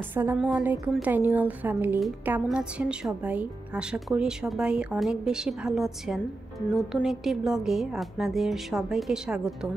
আসসালামু আলাইকুম টাইনিওয়াল ফ্যামিলি। কেমন আছেন সবাই? আশা করি সবাই অনেক বেশি ভালো আছেন। নতুন একটি ব্লগে আপনাদের সবাইকে স্বাগতম।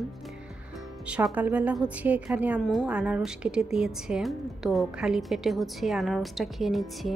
সকালবেলা হচ্ছে এখানে আম্মু আনারস কেটে দিয়েছে, তো খালি পেটে হচ্ছে আনারসটা খেয়ে নিচ্ছি।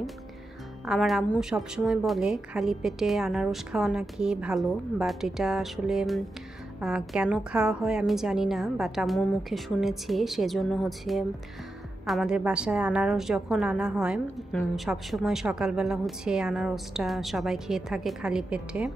আমার আম্মু সবসময় বলে, খালি পেটে আনারস খাওয়া নাকি ভালো? বাট এটা আসলে কেন খাওয়া হয় আমি জানি না, বাট আম্মুর মুখে শুনেছি, সেজন্য হচ্ছে আমাদের বাসায় আনারস যখন আনা হয় সবসময় সকালবেলা হচ্ছে আনারসটা সবাই খেয়ে থাকে খালি পেটে।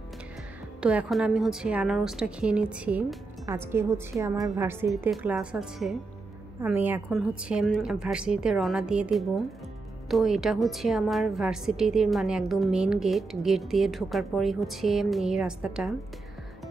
তো এখন আমি হচ্ছে আনারসটা খেয়ে নিচ্ছি। আজকে হচ্ছে আমার ভার্সিটিতে ক্লাস আছে। আমি এখন হচ্ছে ভার্সিটিতে রওনা দিয়ে দিব। তো এটা হচ্ছে আমার ভার্সিটির মানে একদম মেন গেট গেট দিয়ে ঢোকার পরই হচ্ছে এই রাস্তাটা।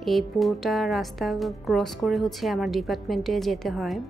এই পুরোটা রাস্তা ক্রস করে হচ্ছে আমার ডিপার্টমেন্টে যেতে হয়।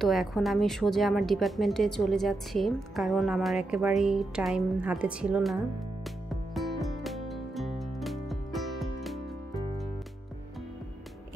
তো এখন আমি সোজা আমার ডিপার্টমেন্টে চলে যাচ্ছি, কারণ আমার একেবারেই টাইম হাতে ছিল না।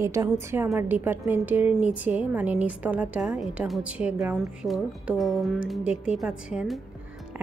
এটা হচ্ছে আমার ডিপার্টমেন্টের নিচে মানে নিচতলাটা, এটা হচ্ছে গ্রাউন্ড ফ্লোর তো দেখতেই পাচ্ছেন,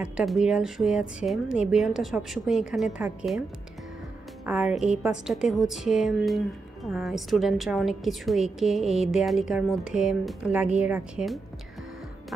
একটা বিড়াল শুয়ে আছে। এই বিড়ালটা সবসময় এখানে থাকে। আর এই পাশটাতে হচ্ছে স্টুডেন্টরা অনেক কিছু এঁকে এই দেয়ালিকার মধ্যে লাগিয়ে রাখে।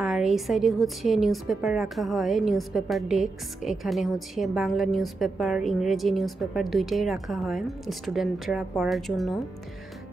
আর এই সাইডে হচ্ছে নিউজ পেপার রাখা হয় নিউজ পেপার ডেস্ক এখানে হচ্ছে বাংলা নিউজ পেপার ইংরেজি নিউজ পেপার দুইটাই রাখা হয় স্টুডেন্টরা পড়ার জন্য।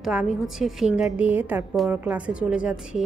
তো আমি হচ্ছে ফিঙ্গার দিয়ে তারপর ক্লাসে চলে যাচ্ছি,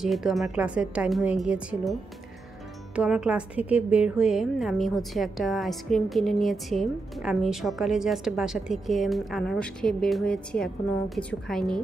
যেহেতু আমার ক্লাসের টাইম হয়ে গিয়েছিল। তো আমার ক্লাস থেকে বের হয়ে আমি হচ্ছে একটা আইসক্রিম কিনে নিয়েছি। আমি সকালে জাস্ট বাসা থেকে আনারস খেয়ে বের হয়েছি এখনও কিছু খাইনি।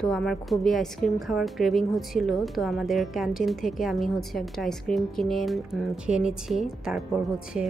তো আমার খুবই আইসক্রিম খাওয়ার ক্রেভিং হচ্ছিল। তো আমাদের ক্যান্টিন থেকে আমি হচ্ছে একটা আইসক্রিম কিনে খেয়ে নিচ্ছি। তারপর হচ্ছে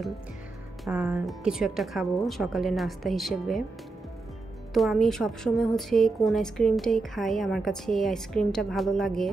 কিছু একটা খাব সকালে নাস্তা হিসেবে। তো আমি সবসময় হচ্ছে কোন আইসক্রিমটাই খাই। আমার কাছে আইসক্রিমটা ভালো লাগে।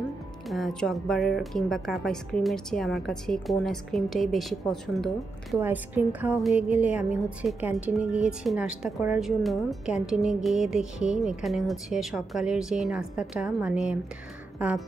চকবার কিংবা কাপ আইসক্রিমের চেয়ে আমার কাছে কোন আইসক্রিমটাই বেশি পছন্দ। তো আইসক্রিম খাওয়া হয়ে গেলে আমি হচ্ছে ক্যান্টিনে গিয়েছি নাস্তা করার জন্য। ক্যান্টিনে গিয়ে দেখি এখানে হচ্ছে সকালের যে নাস্তাটা মানে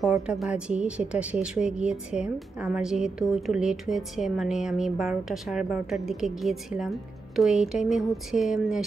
পরোটা ভাজি, সেটা শেষ হয়ে গিয়েছে। আমার যেহেতু একটু লেট হয়েছে মানে আমি বারোটা, সাড়ে বারোটার দিকে গিয়েছিলাম। তো এই টাইমে হচ্ছে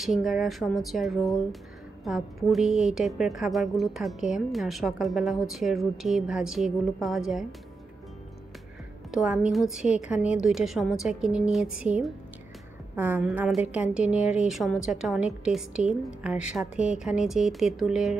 সিঙ্গারা সমোচা রোল পুরি এই টাইপের খাবারগুলো থাকে। আর সকালবেলা হচ্ছে রুটি, ভাজি এগুলো পাওয়া যায়। তো আমি হচ্ছে এখানে দুইটা সমোচা কিনে নিয়েছি। আমাদের ক্যান্টিনের এই সমোচাটা অনেক টেস্টি আর সাথে এখানে যে তেঁতুলের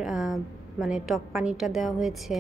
মানে টক পানিটা দেওয়া হয়েছে,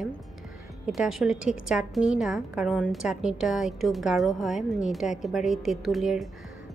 এটা আসলে ঠিক চাটনি না, কারণ চাটনিটা একটু গাঢ় হয়। এটা একেবারেই তেঁতুলের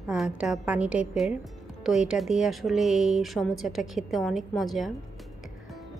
একটা পানি টাইপের। তো এটা দিয়ে আসলে এই সমুচাটা খেতে অনেক মজা।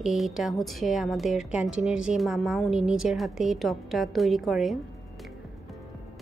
এইটা হচ্ছে আমাদের ক্যান্টিনের যে মামা, উনি নিজের হাতে এই টকটা তৈরি করে।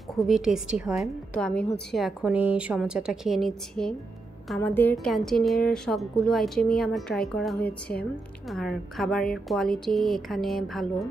খুবই টেস্টি হয়। তো আমি হচ্ছে এখন এই সমুচাটা খেয়ে নিচ্ছি। আমাদের ক্যান্টিনের সবগুলো আইটেমই আমার ট্রাই করা হয়েছে। আর খাবারের কোয়ালিটি এখানে ভালো।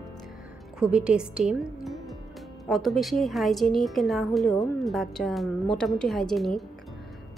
খুবই টেস্টি। অত বেশি হাইজেনিক না হলেও বাট মোটামুটি হাইজেনিক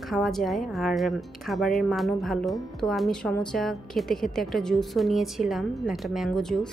খাওয়া যায় আর খাবারের মানও ভালো। তো আমি সমোচা খেতে খেতে একটা জুসও নিয়েছিলাম, একটা ম্যাঙ্গো জুস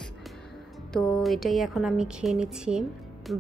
তো এটাই এখন আমি খেয়ে নিচ্ছি।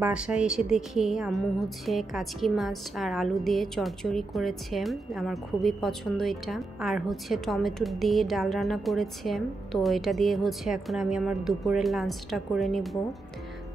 বাসায় এসে দেখি আম্মু হচ্ছে কাচকি মাছ আর আলু দিয়ে চচ্চড়ি করেছে। আমার খুবই পছন্দ এটা। আর হচ্ছে টমেটো দিয়ে ডাল রান্না করেছে। তো এটা দিয়ে হচ্ছে এখন আমি আমার দুপুরের লাঞ্চটা করে নিব।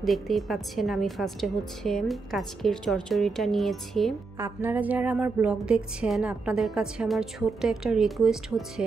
দেখতেই পাচ্ছেন আমি ফার্স্টে হচ্ছে কাচকির চরচড়িটা নিয়েছি। আপনারা যারা আমার ব্লগ দেখছেন, আপনাদের কাছে আমার ছোট্ট একটা রিকোয়েস্ট হচ্ছে,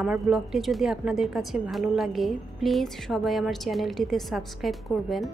আমার ব্লগটি যদি আপনাদের কাছে ভালো লাগে প্লিজ সবাই আমার চ্যানেলটিতে সাবস্ক্রাইব করবেন।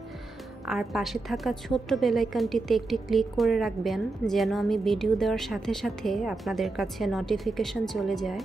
আর পাশে থাকা ছোট্ট বেলাইকানটিতে একটি ক্লিক করে রাখবেন, যেন আমি ভিডিও দেওয়ার সাথে সাথে আপনাদের কাছে নোটিফিকেশান চলে যায়।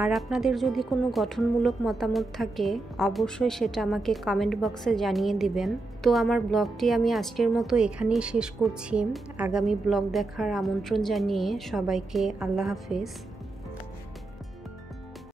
আর আপনাদের যদি কোনো গঠনমূলক মতামত থাকে, অবশ্যই সেটা আমাকে কমেন্ট বক্সে জানিয়ে দিবেন। তো আমার ব্লগটি আমি আজকের মতো এখানেই শেষ করছি। আগামী ব্লগ দেখার আমন্ত্রণ জানিয়ে সবাইকে আল্লাহ হাফেজ।